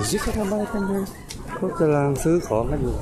ดูสิเขาทำอะไรกันเลยเขากำลังซื้อของกันอยู่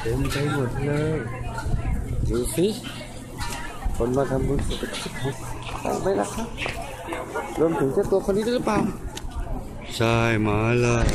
เต็มไปหมดเลยดูสิคนมาทำบุญสุดตั้งไปแล้วครับรวมถึงเจ้าตัวคนนี้ด้วยหรือเปล่า ใช่มาเลย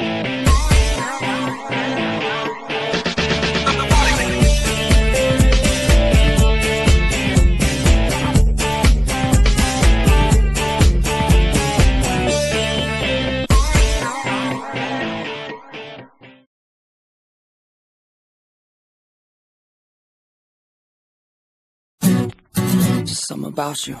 Just something about you.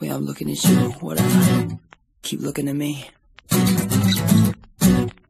Way I'm looking at you, whatever. Keep looking at me.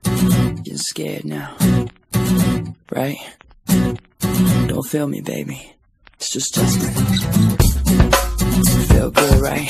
Getting scared now. Right? Don't feel me, baby. It's just Justin. Feel good, right?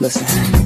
Listen.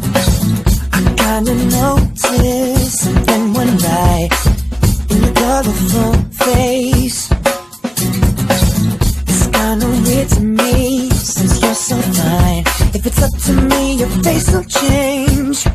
weird to me since you're so fine. If it's up to me, your face will change.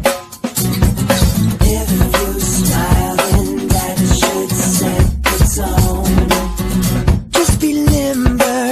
If you smile, then that should set the tone. Just be limber,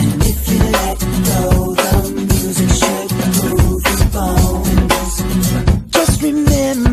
and if you let go, the music should move your bones. Just remember.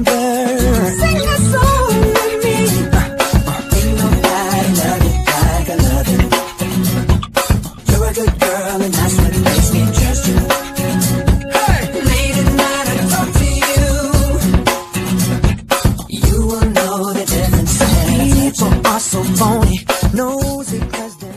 Cause the